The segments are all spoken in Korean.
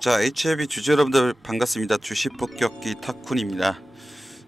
자 HLB 주주 여러분들 반갑습니다. 주식 폭격기 타쿤입니다.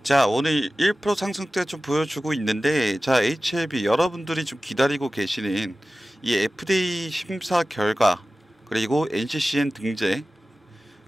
자 오늘 1% 상승대 좀 보여주고 있는데 자 HLB 여러분들이 좀 기다리고 계시는 이 FDA 심사 결과 그리고 NCCN 등재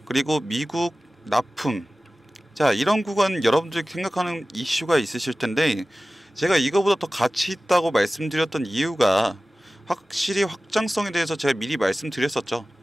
그리고 미국 납품. 자 이런 구간 여러분들이 생각하는 이슈가 있으실 텐데 제가 이거보다 더 가치 있다고 말씀드렸던 이유가 확실히 확장성에 대해서 제가 미리 말씀드렸었죠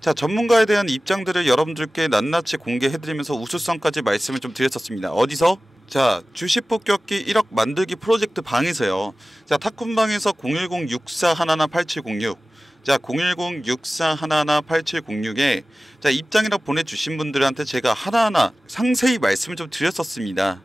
자 전문가에 대한 입장들을 여러분들께 낱낱이 공개해드리면서 우수성까지 말씀을 좀 드렸었습니다. 어디서? 자 주식 폭격기 1억 만들기 프로젝트 방에서요. 자 타쿤방에서 010-6411-8706 자 010-6411-8706에 자 입장이라 보내주신 분들한테 제가 하나하나 상세히 말씀을 좀 드렸었습니다.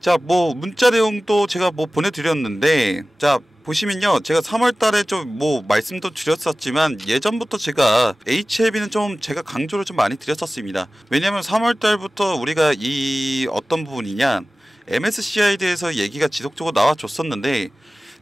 자 뭐 문자 내용도 제가 뭐 보내드렸는데 자 보시면요 제가 3월 달에 좀 뭐 말씀도 드렸었지만 예전부터 제가 HLB는 좀 제가 강조를 좀 많이 드렸었습니다. 왜냐면 3월 달부터 우리가 이 어떤 부분이냐 MSCI에 대해서 얘기가 지속적으로 나와줬었는데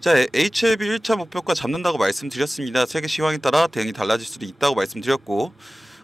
자 HLB 1차 목표가 잡는다고 말씀드렸습니다. 세계 시황에 따라 대응이 달라질 수도 있다고 말씀드렸고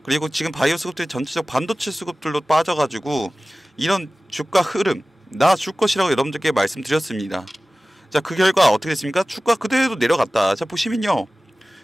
그리고 지금 바이오 수급들이 전체적 반도체 수급들로 빠져가지고 이런 주가 흐름 나 줄 것이라고 여러분들께 말씀드렸습니다 자 그 결과 어떻게 됐습니까? 주가 그대로 내려갔다. 자 보시면요.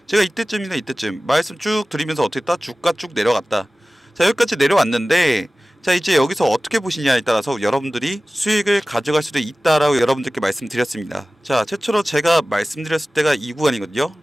제가 이때쯤이나 이때쯤 말씀 쭉 드리면서 어떻게 했다? 주가 쭉 내려갔다. 자 여기까지 내려왔는데 자 이제 여기서 어떻게 보시냐에 따라서 여러분들이 수익을 가져갈 수도 있다라고 여러분들께 말씀드렸습니다. 자 최초로 제가 말씀드렸을 때가 이 구간이거든요.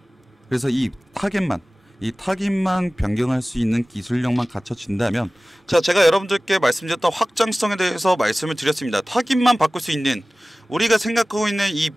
그래서 이 타겟만 이 타깃만 변경할 수 있는 기술력만 갖춰진다면 자 제가 여러분들께 말씀드렸던 확장성에 대해서 말씀을 드렸습니다. 타깃만 바꿀 수 있는 우리가 생각하고 있는 이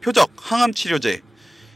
표적 항암 치료제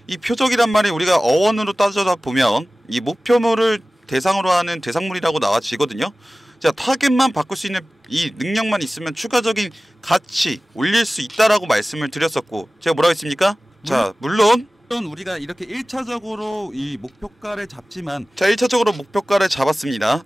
이 표적이란 말이 우리가 어원으로 따져다 보면 이 목표물을 대상으로 하는 대상물이라고 나와지거든요. 자 타겟만 바꿀 수 있는 이 능력만 있으면 추가적인 가치 올릴 수 있다라고 말씀을 드렸었고 제가 뭐라고 했습니까? 자 물론 물론 우리가 이렇게 1차적으로 이 목표가를 잡지만 자 1차적으로 목표가를 잡았습니다.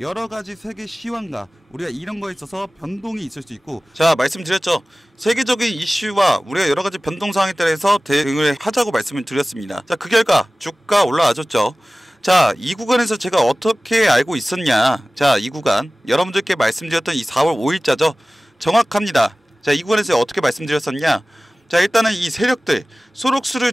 여러 가지 세계 시황과 우리가 이런 거에 있어서 변동이 있을 수 있고 자 말씀드렸죠. 세계적인 이슈와 우리가 여러 가지 변동 사항에 따라서 대응을 하자고 말씀을 드렸습니다. 자 그 결과 주가 올라와줬죠. 자 이 구간에서 제가 어떻게 알고 있었냐? 자 이 구간 여러분들께 말씀드렸던 이 4월 5일자죠. 정확합니다. 자 이 구간에서 어떻게 말씀드렸었냐 자 일단은 이 세력들 소록수를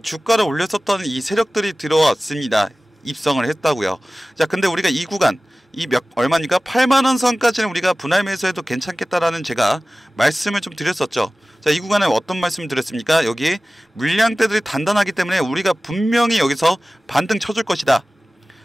주가를 올렸었던 이 세력들이 들어왔습니다. 입성을 했다고요. 자 근데 우리가 이 구간 이 몇 얼마니까? 8만원 선까지는 우리가 분할 매수해도 괜찮겠다라는 제가 말씀을 좀 드렸었죠. 자 이 구간에 어떤 말씀 을 드렸습니까? 여기 물량대들이 단단하기 때문에 우리가 분명히 여기서 반등 쳐줄 것이다.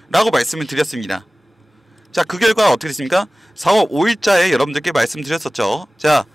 라고 말씀을 드렸습니다. 자 그 결과 어떻게 됐습니까? 4월 5일자에 여러분들께 말씀드렸었죠. 자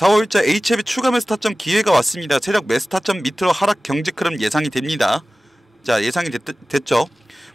4월 5일자 HF 추가 매수 타점 기회가 왔습니다 세력 매수 타점 밑으로 하락 경직 흐름 예상이 됩니다 자 예상이 됐, 됐죠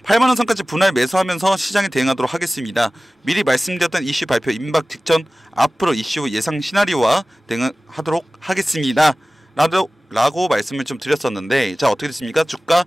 8만원 선까지 분할 매수하면서 시장에 대응하도록 하겠습니다. 미리 말씀드렸던 이슈 발표 임박 직전 앞으로 이슈 예상 시나리오와 대응하도록 하겠습니다. 라고, 라고 말씀을 좀 드렸었는데 자 어떻게 됐습니까? 주가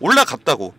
올라갔다고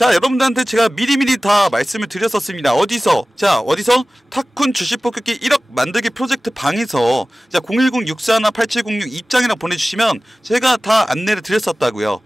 자 여러분들한테 제가 미리미리 다 말씀을 드렸었습니다. 어디서? 자 어디서? 타쿤 주식 폭격기 1억 만들기 프로젝트 방에서. 자 010-64하나-8706 입장이라 보내주시면 제가 다 안내를 드렸었다고요.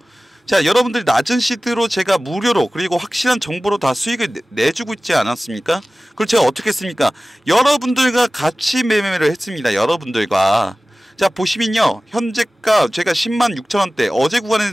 자 여러분들이 낮은 시드로 제가 무료로 그리고 확실한 정보로 다 수익을 내, 주고 있지 않았습니까? 그걸 제가 어떻게 했습니까? 여러분들과 같이 매매를 했습니다. 여러분들과. 자 보시면요. 현재가 제가 10만 6천원대. 어제 구간에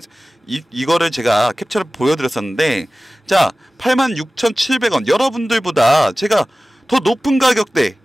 이, 이거를 제가 캡처를 보여드렸었는데 자 8만 6천7백원 여러분들보다 제가 더 높은 가격대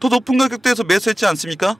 더 높은 가격대에서 매수했지 않습니까?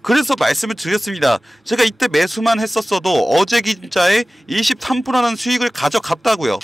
그래서 말씀을 드렸습니다. 제가 이때 매수만 했었어도 어제 기자에 23%라는 수익을 가져갔다고요.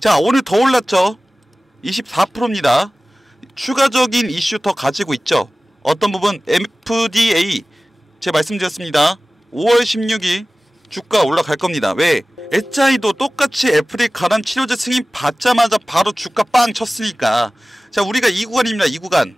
자 오늘 더 올랐죠. 24%입니다. 추가적인 이슈 더 가지고 있죠. 어떤 부분 FDA 제가 말씀드렸습니다. 5월 16일 주가 올라갈 겁니다. 왜? 에짜이도 똑같이 FDA 가람 치료제 승인 받자마자 바로 주가 빵 쳤으니까 자 우리가 이 구간입니다. 이 구간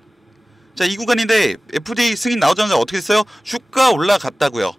자, 이 구간인데 FDA 승인 나오자마자 어떻게 됐어요? 주가 올라갔다고요.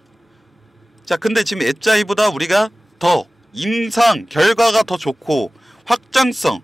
자, 근데 지금 앱자이보다 우리가 더 임상 결과가 더 좋고 확장성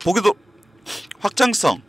보기도 확장성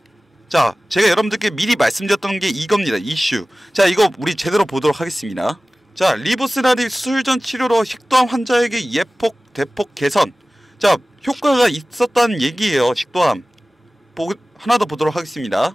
자 제가 여러분들께 미리 말씀드렸던 게 이겁니다 이슈 자 이거 우리 제대로 보도록 하겠습니다 자 리보스라리 수술 전 치료로 힉도암 환자에게 예폭 대폭 개선. 자 효과가 있었다는 얘기예요 식도암. 보, 하나 더 보도록 하겠습니다.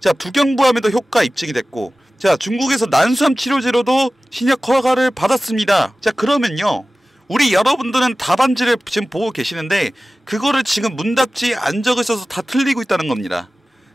자 두경부암에도 효과 입증이 됐고 자 중국에서 난수암 치료제로도 신약 허가를 받았습니다. 자 그러면요 우리 여러분들은 답안지를 지금 보고 계시는데 그거를 지금 문 닫지 안 적으셔서 다 틀리고 있다는 겁니다.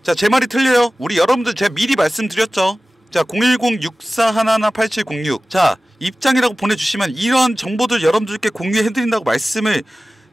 자 제 말이 틀려요? 우리 여러분들 제가 미리 말씀드렸죠 자 010-6411-8706. 자 입장이라고 보내주시면 이런 정보들 여러분들께 공유해드린다고 말씀을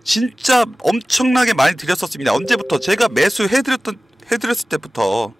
진짜 엄청나게 많이 드렸었습니다. 언제부터 제가 매수해드렸던 해드렸을 때부터.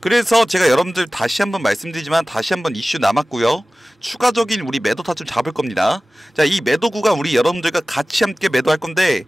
그래서 제가 여러분들 다시 한번 말씀드리지만 다시 한번 이슈 남았고요. 추가적인 우리 매도 타점 잡을 겁니다. 자 이 매도 구간 우리 여러분들과 같이 함께 매도할 건데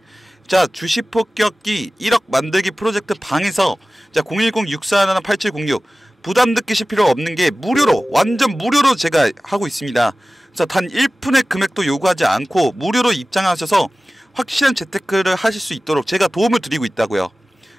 자 주식 폭격기 1억 만들기 프로젝트 방에서 자 010-6411-8706 부담 느끼실 필요 없는 게 무료로 완전 무료로 제가 하고 있습니다. 그래서 단 1푼의 금액도 요구하지 않고 무료로 입장하셔서 확실한 재테크를 하실 수 있도록 제가 도움을 드리고 있다고요.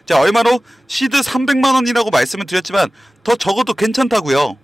자 얼마로 시드 300만 원이라고 말씀을 드렸지만 더 적어도 괜찮다고요.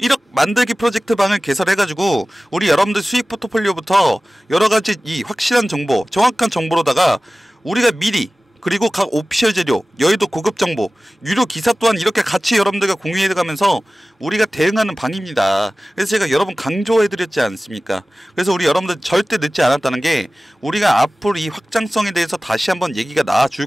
1억 만들기 프로젝트 방을 개설해가지고 우리 여러분들 수익 포트폴리오부터 여러 가지 이 확실한 정보 정확한 정보로다가 우리가 미리 그리고 각 오피셜 재료, 여의도 고급 정보, 유료 기사 또한 이렇게 같이 여러분들과 공유해 가면서 우리가 대응하는 방입니다. 그래서 제가 여러분 강조해 드렸지 않습니까? 그래서 우리 여러분들 절대 늦지 않았다는 게 우리가 앞으로 이 확장성에 대해서 다시 한번 얘기가 나와 줄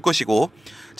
것이고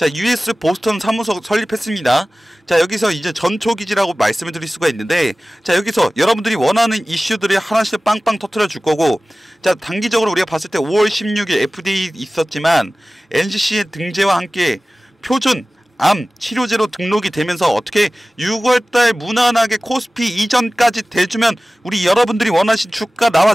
자 US 보스턴 사무소 설립했습니다. 자 여기서 이제 전초기지라고 말씀을 드릴 수가 있는데 자 여기서 여러분들이 원하는 이슈들을 하나씩 빵빵 터트려 줄 거고 자 단기적으로 우리가 봤을 때 5월 16일 FDA 있었지만 NCC의 등재와 함께 표준 암 치료제로 등록이 되면서 어떻게 6월달 무난하게 코스피 이전까지 대주면 우리 여러분들이 원하신 주가 나와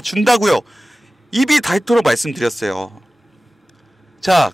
준다고요. 입이 닳도록 말씀드렸어요. 자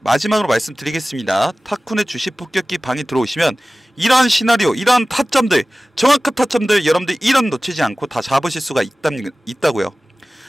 마지막으로 말씀드리겠습니다. 타쿤의 주식 폭격기 방에 들어오시면 이러한 시나리오, 이러한 타점들, 정확한 타점들 여러분들 이런 놓치지 않고 다 잡으실 수가 있다, 있다고요.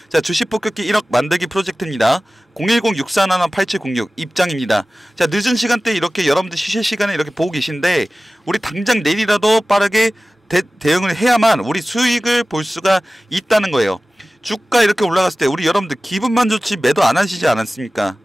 자 주식 폭격기 1억 만들기 프로젝트입니다. 010-6411-8706 입장입니다. 자 늦은 시간대 이렇게 여러분들 쉬실 시간에 이렇게 보고 계신데 우리 당장 내일이라도 빠르게 대, 대응을 해야만 우리 수익을 볼 수가 있다는 거예요. 주가 이렇게 올라갔을 때 우리 여러분들 기분만 좋지 매도 안 하시지 않았습니까?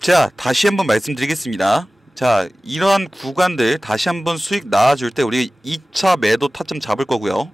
자 다시 한번 말씀드리겠습니다. 자 이러한 구간들 다시 한번 수익 나와줄 때 우리 2차 매도 타점 잡을 거고요.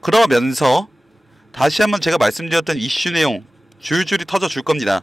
그러면서 다시 한번 제가 말씀드렸던 이슈 내용 줄줄이 터져 줄 겁니다.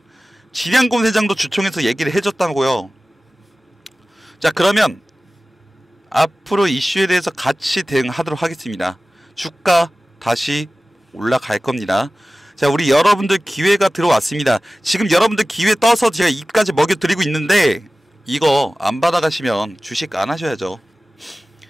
지량곤 회장도 주총에서 얘기를 해줬다고요. 자 그러면 앞으로 이슈에 대해서 같이 대응하도록 하겠습니다. 주가 다시 올라갈 겁니다. 자 우리 여러분들 기회가 들어왔습니다. 지금 여러분들 기회 떠서 제가 입까지 먹여드리고 있는데 이거 안 받아가시면 주식 안 하셔야죠.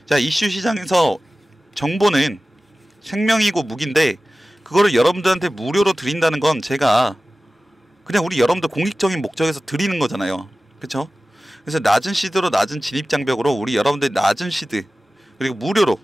자 이슈 시장에서 정보는 생명이고 무기인데 그거를 여러분들한테 무료로 드린다는 건 제가 그냥 우리 여러분들 공익적인 목적에서 드리는 거잖아요. 그쵸? 그래서 낮은 시드로 낮은 진입 장벽으로 우리 여러분들 낮은 시드 그리고 무료로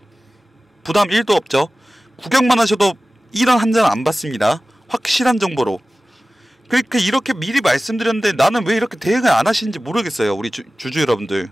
부담 1도 없죠. 구경만 하셔도 1원 한 잔 안 받습니다. 확실한 정보로. 그러니까 이렇게 미리 말씀드렸는데 나는 왜 이렇게 대응을 안 하시는지 모르겠어요. 우리 주, 주주 여러분들.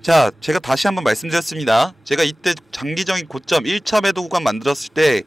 자, 제가 다시 한번 말씀드렸습니다. 제가 이때 장기적인 고점 1차 매도 구간 만들었을 때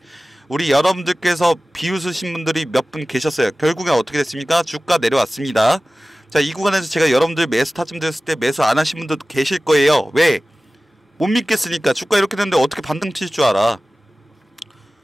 우리 여러분들께서 비웃으신 분들이 몇 분 계셨어요. 결국엔 어떻게 됐습니까? 주가 내려왔습니다. 자, 이 구간에서 제가 여러분들 매수 타점 됐을 때 매수 안 하신 분들도 계실 거예요. 왜? 못 믿겠으니까 주가 이렇게 됐는데 어떻게 반등 칠 줄 알아?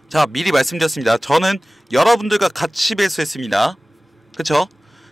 자, 미리 말씀드렸습니다. 저는 여러분들과 같이 매수했습니다. 그쵸?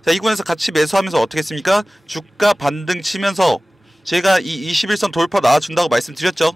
자, 이 구간에서 같이 매수하면서 어떻게 했습니까? 주가 반등 치면서 제가 이 21선 돌파 나와준다고 말씀드렸죠.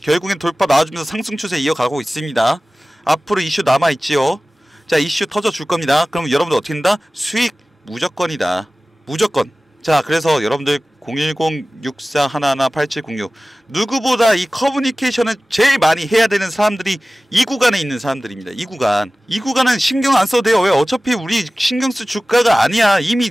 결국엔 돌파 나와주면서 상승 추세 이어가고 있습니다. 앞으로 이슈 남아있지요. 자, 이슈 터져줄 겁니다. 그럼 여러분들 어떻게 된다? 수익 무조건이다. 무조건. 자, 그래서 여러분들 010-6411-8706 누구보다 이 커뮤니케이션을 제일 많이 해야 되는 사람들이 이 구간에 있는 사람들입니다. 이 구간. 이 구간은 신경 안 써도 돼요. 왜? 어차피 우리 신경 쓸 주가가 아니야. 이미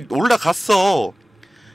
올라갔어.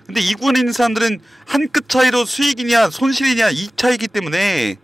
근데 이 구간에 있는 사람들은 한 끗 차이로 수익이냐 손실이냐 이 차이기 때문에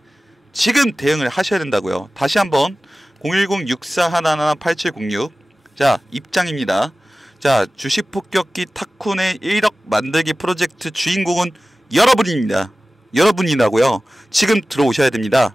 지금 대응을 하셔야 된다고요. 다시 한번 010-6411-8706 자, 입장입니다. 자, 주식 폭격기 타쿤의 1억 만들기 프로젝트 주인공은 여러분입니다. 여러분이라고요. 지금 들어오셔야 됩니다.